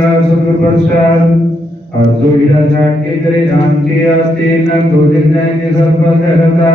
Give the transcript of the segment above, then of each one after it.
गंगा सुंदर प्रसाद और जो हीरा के करे राम के आस्ते न दिन जाएँगे सब रहता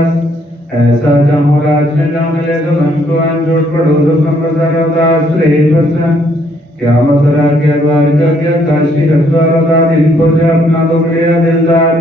ऐसा जाऊँ राज में जाऊँ मिले तो मन को अंजोड़ पड़ो तो संप्रसार दास रहे प्रसन्न क्या मथुरा क्या द्वारका क्या काशी हरिद्वार का दिन को जब अपना तो लिया दिलदार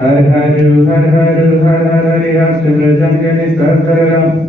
हर हर हर हर हर हर हरि हर सिमर जन के निस्तर कर रम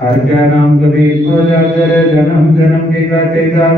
हर क्या नाम कबीर को जागर जन्म जन्म के काटेगा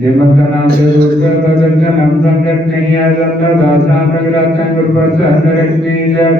जिमत का नाम ज़रूर कर बदल जन्म संकट नहीं आ सकता दासा प्रगराता गुरु सहन रखनी जब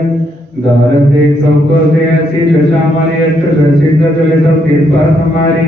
दारक देख सबको से ऐसी दशा हमारी अष्ट सिद्ध चले सब कृपा हमारी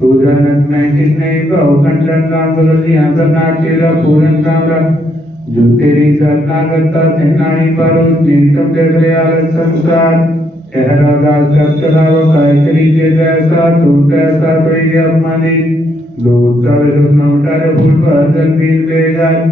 पूजा नत में किसने बहु कंचन काम करो जी अंतर नाट्य पूरन काम जो सरना करता तेना परो जीतम दे दे आलस संसार चेहरा दास कष्ट राव काय करी जे जैसा तू तैसा अपमानी दूत का विरुद्ध नौटार फूल जल पीर ले जाए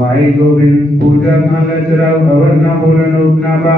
माई गोविंद पूजा मालच राव अवर ना बोलन उपना बा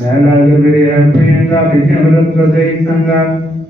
मैं लाग मेरे प्रियंका विजय व्रत कसे संगा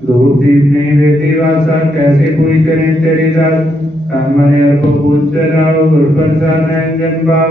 दूर दीप नहीं रहती वासा कैसे पूरी करें तेरी दास तन मने अर्प पूज राव गुरु प्रसाद नंजन बा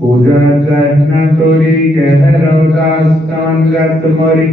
पूजा अर्चना तोरी कह रवदास तवन गत मोरी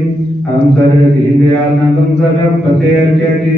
हम सर दीन दयाल न तुम सब पते अर्चय की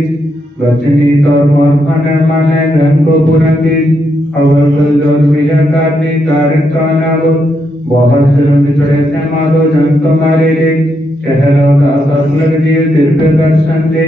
वचनी तौर मोर मन माने धन को पुरंगी अवर कल ज़ोर विजय कारनी कारण काना वो बहुत सिरंद चढ़े से माधो जन तुम्हारे ले चेहरा का सपलग जीव दिव्य दर्शन दे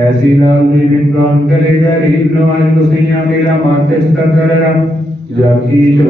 ऐसी लाल देवी प्राण करे गरीब नवाज़ को सैया मेरा माते कर रहा जाकी जो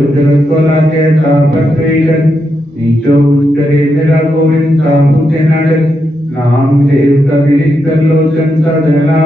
को लागे तापत वेलन नीचो उच्चरे मेरा गोविंद कामु ते नाम देव कबीर लोचन सदना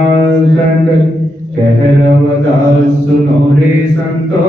संत कह रवदास सुनो रे संतो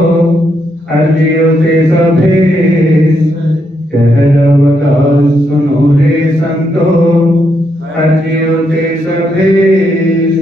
अर्जियो से सभे कह रवदास सुनो रे संतो अर्जियो से सभे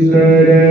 सरे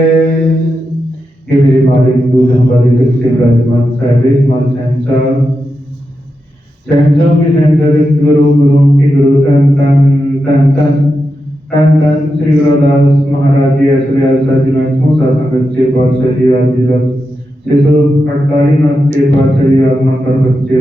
मालिक दूध हमारे किससे विराजमान साहिब मान सहनसा सहनसा की सहनकर गुरु गुरु की गुरु तन तन तन तन तन तन श्री गुरुदास महाराज जी, ऐसे असले साजिनो मोसा संगत पातशाह जी आजीवन छह सौ अड़तालीस नमस्ते पातशाह जी, आगमन पर बच्चे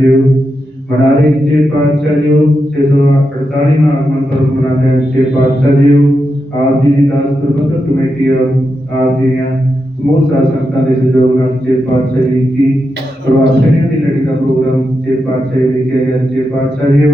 जी। मनारे के जी छह सौ अड़तालीस आगमन पर मनाते हैं छह पातशाह जी आप जी की दास प्रबंधक कमेटी और आप जी यहाँ ਸਮੂਹ ਸਾਧ ਸੰਗਤਾਂ ਦੇ ਸਹਿਯੋਗ ਨਾਲ ਜੇ ਪਾਤਸ਼ਾਹ ਜੀ ਕੀ ਪ੍ਰਵਾਸੀਆਂ ਦੀ ਲੜੀ ਦਾ ਪ੍ਰੋਗਰਾਮ ਜੇ ਪਾਤਸ਼ਾਹ ਜੀ के गए जे पातशाह जी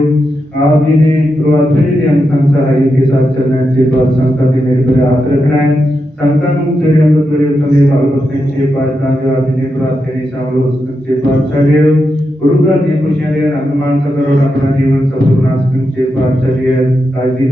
आप जी ने प्रवासी जी अंग संग सहाय के साथ चलना है जे पात संगतां के मेरे पर हाथ रखना है संगतां ਨੂੰ ਜਿਹੜੇ ਅੰਮ੍ਰਿਤ ਵੇਲੇ ਉਤਲੇ ਭਾਗ ਬਖਸ਼ੇ ਜੇ ਪਾਤਸ਼ਾਹ ਜੀ ਆਪ ਜੀ ਨੇ ਪ੍ਰਵਾਸੀ ਨੇ ਸ਼ਾਮਲ ਹੋ ਸਕਣ ਜੇ ਪਾਤਸ਼ਾਹ ਜੀ ਗੁਰੂ ਘਰ ਦੀਆਂ ਖੁਸ਼ੀਆਂ ਦੇ ਆਨੰਦ ਮਾਣ ਸਕਣ ਔਰ ਆਪਣਾ ਜੀਵਨ ਸਫਲ ਬਣਾ ਸਕਣ ਜੇ ਪਾਤਸ਼ਾਹ ਜੀ ਅੱਜ ਦੀ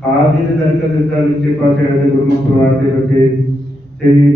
આદિને દંત દેતા નીચે પાસે અને ગુરુનો પરિવાર તે વખતે તેની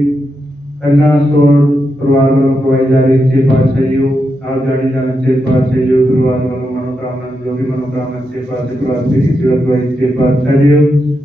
કન્યા સ્ટોર પરિવારનો કોઈ જારે છે પાછળીઓ આ જાણી જાણે છે પાછળીઓ પરિવારનો મનોકામના યોગી મનોકામના છે પાસે પ્રાપ્તિ જીવન હોય છે પાછળીઓ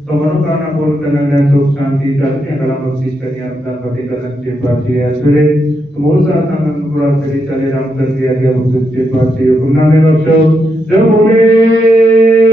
તો મનોકામના પૂર્ણ કરનાર સુખ શાંતિ જાતિ કલા બક્ષિસ કરી આપતા પતિ કલન છે પાછી આસુરે તો બહુ સારા સામાન પૂરા કરી ચાલે રામ કરતી આગે વખત છે પાછળીઓ ગુના મે વક્ષો જો બોલે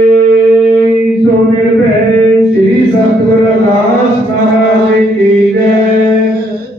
ਮਿਲ ਭੈ ਸ੍ਰੀ ਸਤਿਗੁਰ ਅਰਦਾਸ ਮਹਾਰਾਜ ਕੀ ਜੈ।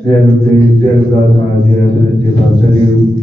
ਜੈ ਗੁਰੂ ਜੀ ਜੈ ਗੁਰੂ ਜੀ ਜੈ। ਗੁਰੂ ਜੀ।